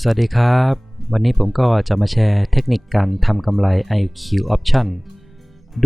สวัสดีครับ วันนี้ผมก็จะมาแชร์เทคนิคการทำกำไร IQ Option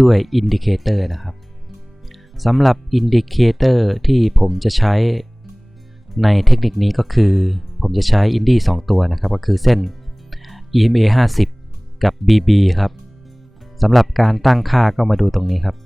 ด้วย Indicator นะครับสำหรับ Indicator ที่ผมจะใช้ในเทคนิคนี้ก็คือ ผมจะใช้ Indie 2ตัวนะครับ ก็คือเส้น EMA 50 กับ BB ครับสำหรับการตั้งค่าก็มาดูตรงนี้ครับ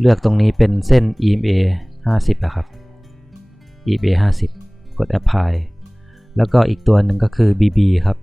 เลือกตรงนี้เป็นเส้น EMA 50นะครับ EBA 50 กด apply แล้วก็อีกตัวหนึ่งก็คือ BB ครับ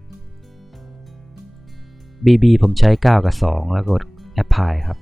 BB ผมใช้ 9 กับ 2 แล้วกด apply ครับ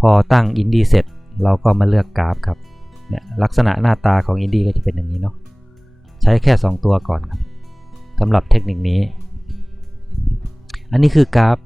พอตั้ง indie เสร็จเราก็มาเลือกกราฟครับเนี่ยลักษณะหน้าตาของ indie ก็จะเป็นอย่างนี้เนาะใช้แค่ 2 ตัวก่อนครับสำหรับเทคนิคนี้ อันนี้คือกราฟ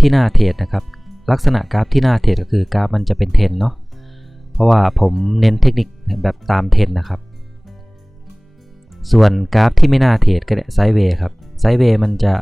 ที่หน้าเทรดนะครับ ลักษณะกราฟที่หน้าเทรดก็คือกราฟมันจะเป็นเทรนเนาะ เพราะว่าผมเน้นเทคนิคแบบตามเทรนนะครับ ส่วนกราฟที่ไม่น่าเทรดก็เนี่ยไซด์เวย์ครับไซด์เวย์มันจะ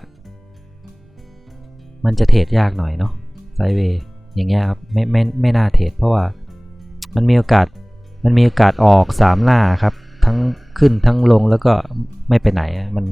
มันจะเทรดยากหน่อยเนาะไซด์เวย์อย่างเงี้ยครับไม่ไม่ไม่น่าเทรดเพราะว่ามันมีโอกาสมันมีโอกาสออก3หน้าครับทั้งขึ้นทั้งลงแล้วก็ไม่ไปไหนมัน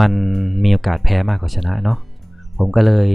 มันมีโอกาสแพ้มากกว่าชนะเนาะผมก็เลย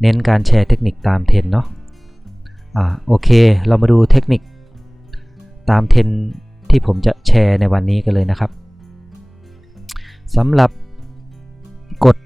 เน้นการแชร์เทคนิคตามเทรนเนาะ อ่าโอเค เรามาดูเทคนิค ตามเทรนที่ผมจะแชร์ในวันนี้กันเลยนะครับสำหรับกฎ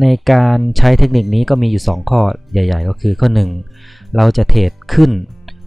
ในการใช้เทคนิคนี้ก็มีอยู่ 2 ข้อใหญ่ ๆ ก็คือข้อ 1 เราจะเทรดขึ้น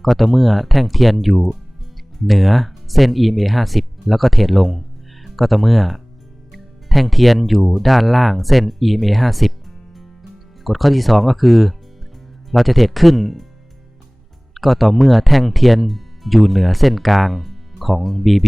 ก็ต่อเมื่อแท่งเทียนอยู่เหนือเส้น EMA 50 แล้วก็เทรดลง ก็ต่อเมื่อแท่งเทียนอยู่ด้านล่างเส้น EMA 50 กฎข้อที่ 2 ก็คือ เราจะเทรดขึ้น ก็ต่อเมื่อแท่งเทียนอยู่เหนือเส้นกลางของ BB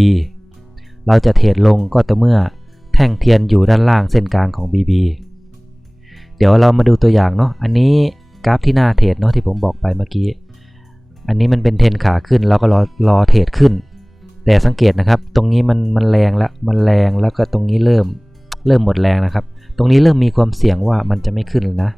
เราจะเทรดลงก็ต่อเมื่อแท่งเทียนอยู่ด้านล่างเส้นกลางของ BB เดี๋ยวเรามาดูตัวอย่างเนาะ อันนี้กราฟที่หน้าเทรดเนาะที่ผมบอกไปเมื่อกี้ อันนี้มันเป็นเทรนขาขึ้นเราก็รอรอเทรดขึ้น แต่สังเกตนะครับ ตรงนี้มันมันแรงแล้วมันแรงแล้วก็ตรงนี้เริ่มเริ่มหมดแรงนะครับ ตรงนี้เริ่มมีความเสี่ยงว่ามันจะไม่ขึ้นนะ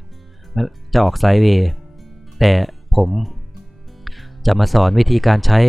มันจะออกไซด์เวย์แต่ผม จะมาสอนวิธีการใช้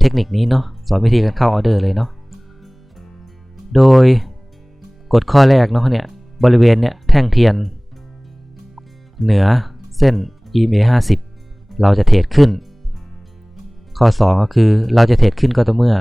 เทคนิคนี้เนาะสอนวิธีการเข้าออเดอร์เลยเนาะโดยกฎข้อแรกเนาะเนี่ยบริเวณเนี่ยแท่งเทียน เหนือเส้น EMA 50 เราจะเทรดขึ้น ข้อ 2 ก็คือเราจะเทรดขึ้นก็ต่อเมื่อ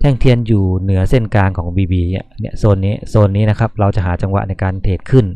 แท่งเทียนอยู่เหนือเส้นกลางของ BB เนี่ยเนี่ยโซนนี้โซนนี้นะครับเราจะหาจังหวะในการเทรดขึ้น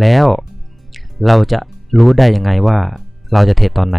แล้วเราจะรู้ได้ยังไงว่าเราจะเทรดตอนไหน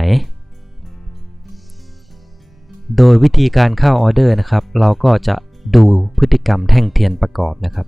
โดยวิธีการเข้าออเดอร์นะครับ เราก็จะดูพฤติกรรมแท่งเทียนประกอบนะครับ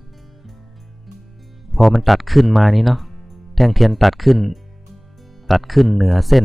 พอมันตัดขึ้นมานี้เนาะแท่งเทียนตัดขึ้น ตัดขึ้นเหนือเส้น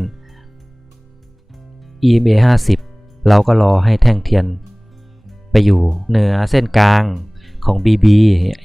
EMA 50 เราก็รอให้แท่งเทียนไปอยู่เหนือเส้นกลางของ BB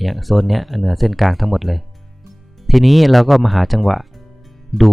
อย่างโซนเนี้ยเหนือเส้นกลางทั้งหมดเลย ทีนี้เราก็มาหาจังหวะดู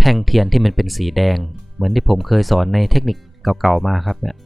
แท่งเทียนที่มันเป็นสีแดง เหมือนที่ผมเคยสอนในเทคนิค เก่าๆมาครับเนี่ย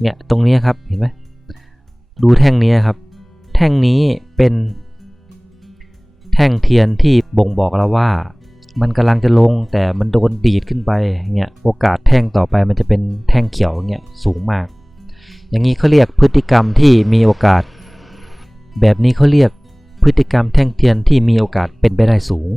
เนี่ยตรงนี้ครับเห็นไหมดูแท่งนี้ครับ แท่งนี้เป็น แท่งเทียนที่บ่งบอกเราว่า มันกำลังจะลงแต่มันโดนดีดขึ้นไปเนี่ยโอกาสแท่งต่อไปมันจะเป็นแท่งเขียวเนี่ยสูงมาก อย่างนี้เขาเรียกพฤติกรรมที่มีโอกาส แบบนี้เขาเรียกพฤติกรรมแท่งเทียนที่มีโอกาสเป็นไปได้สูง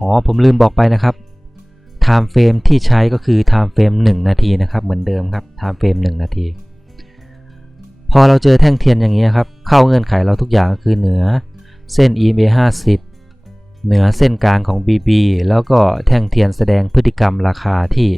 อ๋อผมลืมบอกไปนะครับ time frame ที่ใช้ก็คือ time frame 1 นาทีนะครับ เหมือนเดิมครับ time frame 1 นาที พอเราเจอแท่งเทียนอย่างนี้ครับ เข้าเงื่อนไขเราทุกอย่างก็คือเหนือเส้น EMA 50 เหนือเส้นกลางของ BB แล้วก็แท่งเทียนแสดงพฤติกรรมราคาที่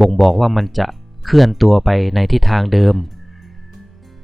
บ่งบอกว่ามันจะเคลื่อนตัวไปในทิศทางเดิม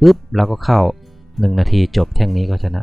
ปุ๊บเราก็เข้า 1 นาทีจบแท่งนี้ก็ชนะ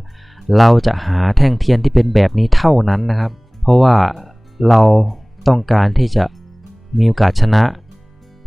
เราจะหาแท่งเทียนที่เป็นแบบนี้เท่านั้นนะครับ เพราะว่าเรา ต้องการที่จะมีโอกาสชนะ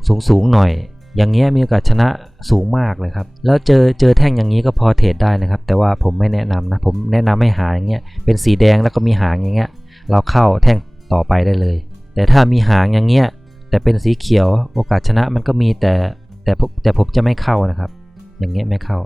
สูงสูงหน่อย อย่างเงี้ยมีโอกาสชนะสูงมากเลยครับ แล้วเจอเจอแท่งอย่างนี้ก็พอเทรดได้นะครับ แต่ว่าผมไม่แนะนำนะ ผมแนะนำให้หาอย่างเงี้ย เป็นสีแดงแล้วก็มีหางอย่างเงี้ย เราเข้าแท่งต่อไปได้เลย แต่ถ้ามีหางอย่างเงี้ย แต่เป็นสีเขียว โอกาสชนะมันก็มีแต่แต่แต่ผมจะไม่เข้านะครับ อย่างเงี้ยไม่เข้า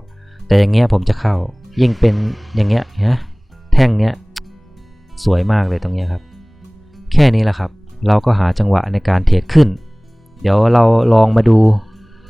แต่อย่างเงี้ยผมจะเข้า ยิ่งเป็นอย่างเงี้ยฮะแท่งเนี้ยสวยมากเลยตรงเนี้ยครับ แค่นี้แหละครับ เราก็หาจังหวะในการเทรดขึ้น เดี๋ยวเราลองมาดู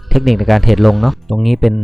เทคนิคในการเทรดลงเนาะตรงนี้เป็น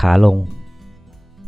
ขาลง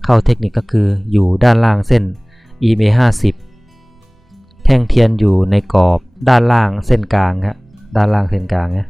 เข้าเทคนิคก็คืออยู่ด้านล่างเส้น EMA 50 แท่งเทียนอยู่ในกรอบด้านล่างเส้นกลางครับด้านล่างเส้นกลางนะ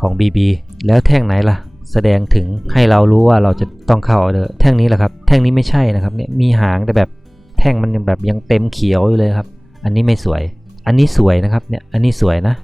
ของ BB แล้วแท่งไหนล่ะ แสดงถึงให้เรารู้ว่าเราจะต้องเข้าออเดอแท่งนี้แหละครับ แท่งนี้ไม่ใช่นะครับเนี่ยมีหางแต่แบบแท่งมันยังแบบยังเต็มเขียวอยู่เลยครับ อันนี้ไม่สวย อันนี้สวยนะครับเนี่ยอันนี้สวยนะ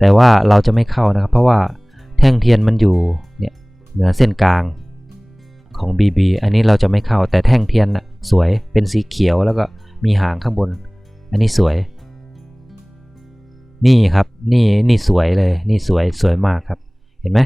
แต่ว่าเราจะไม่เข้านะครับ เพราะว่าแท่งเทียนมันอยู่เนี่ยเหนือเส้นกลางของ BB อันนี้เราจะไม่เข้าแต่แท่งเทียนน่ะสวยเป็นสีเขียวแล้วก็มีหางข้างบน อันนี้สวย นี่ครับนี่นี่สวยเลยนี่สวยสวยมากครับ เห็นไหม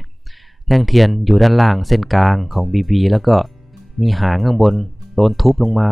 แท่งเทียนอยู่ด้านล่างเส้นกลางของ BB แล้วก็มีหางข้างบนโดนทุบลงมา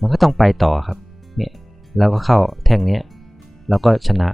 มันก็ต้องไปต่อครับเนี่ยแล้วก็เข้าแท่งนี้ แล้วก็ชนะ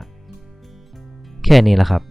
แค่นี้แหละครับ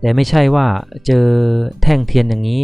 แต่ไม่ใช่ว่าเจอแท่งเทียนอย่างนี้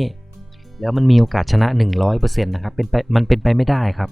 แล้วมันมีโอกาสชนะ 100%นะครับเป็นไปมันเป็นไปไม่ได้ครับ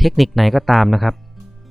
เทคนิคไหนก็ตามนะครับ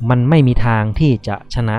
มันไม่มีทางที่จะชนะ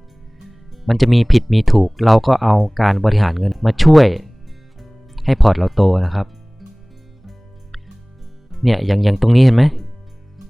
100%มันจะมีผิดมีถูก เราก็เอาการบริหารเงินมาช่วยให้พอร์ตเราโตนะครับเนี่ยอย่างอย่างตรงนี้เห็นไหม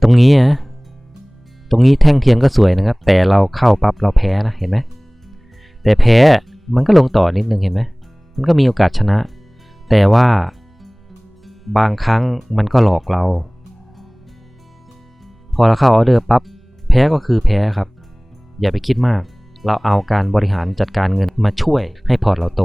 ตรงนี้นะ ตรงนี้แท่งเทียนก็สวยนะครับ แต่เราเข้าปั๊บเราแพ้นะเห็นไหมแต่แพ้มันก็ลงต่อนิดนึงเห็นไหมมันก็มีโอกาสชนะ แต่ว่าบางครั้งมันก็หลอกเรา พอเราเข้าออเดอร์ปั๊บแพ้ก็คือแพ้ครับ อย่าไปคิดมาก เราเอาการบริหารจัดการเงินมาช่วยให้พอร์ตเราโต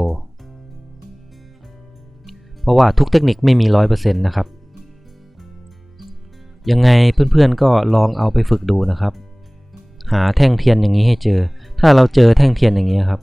เพราะว่าทุกเทคนิคไม่มีร้อยเปอร์เซ็นต์นะครับ ยังไงเพื่อนๆก็ลองเอาไปฝึกดูนะครับ หาแท่งเทียนอย่างนี้ให้เจอ ถ้าเราเจอแท่งเทียนอย่างนี้ครับ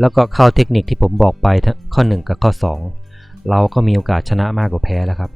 แล้วก็เข้าเทคนิคที่ผมบอกไปข้อ 1 กับข้อ 2 เราก็มีโอกาสชนะมากกว่าแพ้แล้วครับ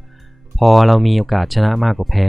พอเรามีโอกาสชนะมากกว่าแพ้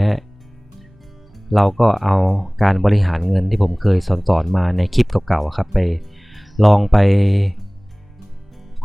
เราก็เอาการบริหารเงินที่ผมเคยสอนสอนมาในคลิปเก่าๆครับไปลองไป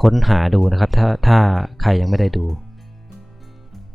ค้นหาดูนะครับ ถ้าถ้าใครยังไม่ได้ดู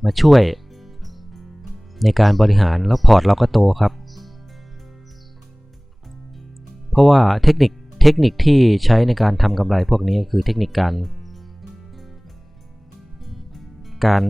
มาช่วย ในการบริหารแล้วพอร์ตเราก็โตครับ เพราะว่าเทคนิคเทคนิคที่ใช้ในการทำกำไรพวกนี้ก็คือเทคนิคการ การ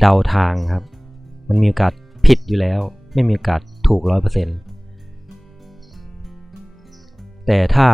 เดาทางครับ มันมีโอกาสผิดอยู่แล้ว ไม่มีโอกาสถูกร้อยเปอร์เซ็นต์แต่ถ้า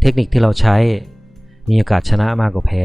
เทคนิคที่เราใช้มีโอกาสชนะมากกว่าแพ้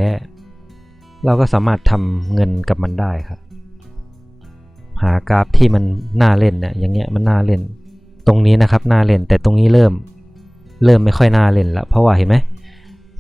เราก็สามารถทำเงินกับมันได้ครับ หากราฟที่มันน่าเล่นเนี่ยอย่างเงี้ยมันน่าเล่น ตรงนี้นะครับน่าเล่นแต่ตรงนี้เริ่มเริ่มไม่ค่อยน่าเล่นละเพราะว่าเห็นไหม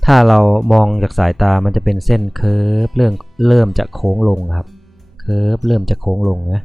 ถ้าเรามองจากสายตามันจะเป็นเส้นเคิร์ฟเริ่มเริ่มจะโค้งลงครับเคิร์ฟเริ่มจะโค้งลงนะ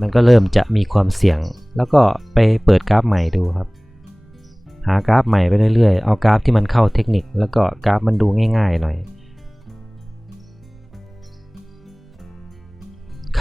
มันก็เริ่มจะมีความเสี่ยง แล้วก็ไปเปิดกราฟใหม่ดูครับ หากราฟใหม่ไปเรื่อยๆ เอากราฟที่มันเข้าเทคนิค แล้วก็กราฟมันดูง่าย ๆ หน่อย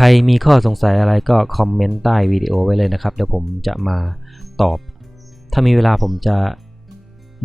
ใครมีข้อสงสัยอะไรก็คอมเมนต์ใต้วิดีโอไว้เลยนะครับ เดี๋ยวผมจะมาตอบ ถ้ามีเวลาผมจะ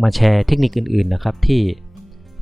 มาแชร์เทคนิคอื่นๆนะครับ ที่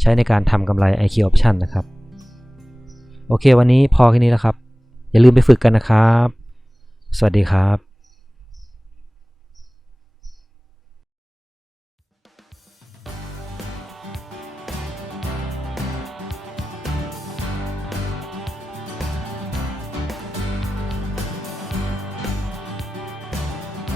ใช้ในการทำกำไร IQ Option นะครับ โอเค วันนี้พอแค่นี้แล้วครับ อย่าลืมไปฝึกกันนะครับ สวัสดีครับ